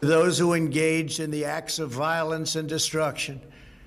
Those who engaged in the acts of violence and destruction,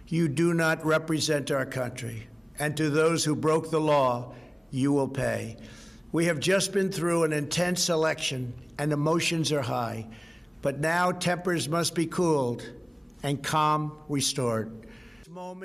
you do not represent our country. And to those who broke the law, you will pay. We have just been through an intense election and emotions are high, but now tempers must be cooled and calm restored.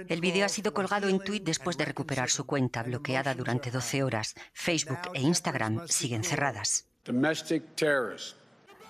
El vídeo ha sido colgado en tweet después de recuperar su cuenta bloqueada durante 12 horas. Facebook e Instagram siguen cerradas.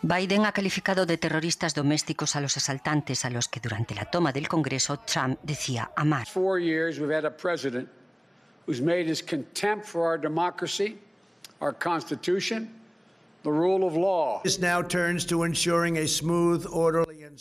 Biden ha calificado de terroristas domésticos a los asaltantes a los que durante la toma del Congreso Trump decía amar.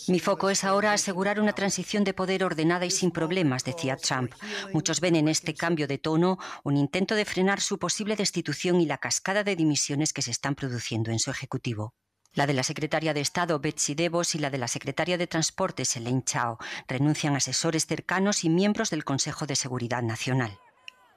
Mi foco es ahora asegurar una transición de poder ordenada y sin problemas, decía Trump. Muchos ven en este cambio de tono un intento de frenar su posible destitución y la cascada de dimisiones que se están produciendo en su ejecutivo. La de la secretaria de Estado Betsy DeVos y la de la secretaria de Transportes Elaine Chao renuncian asesores cercanos y miembros del Consejo de Seguridad Nacional.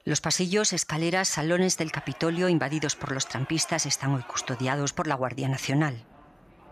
Los pasillos, escaleras, salones del Capitolio invadidos por los trampistas están hoy custodiados por la Guardia Nacional.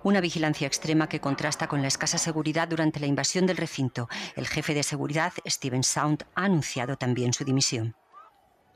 Una vigilancia extrema que contrasta con la escasa seguridad durante la invasión del recinto. El jefe de seguridad, Steven Sound, ha anunciado también su dimisión.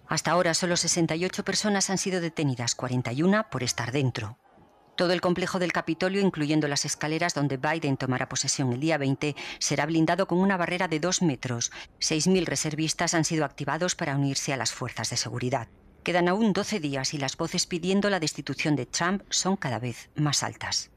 Hasta ahora solo 68 personas han sido detenidas, 41 por estar dentro. Todo el complejo del Capitolio, incluyendo las escaleras donde Biden tomará posesión el día 20, será blindado con una barrera de dos metros. 6.000 reservistas han sido activados para unirse a las fuerzas de seguridad. Quedan aún 12 días y las voces pidiendo la destitución de Trump son cada vez más altas.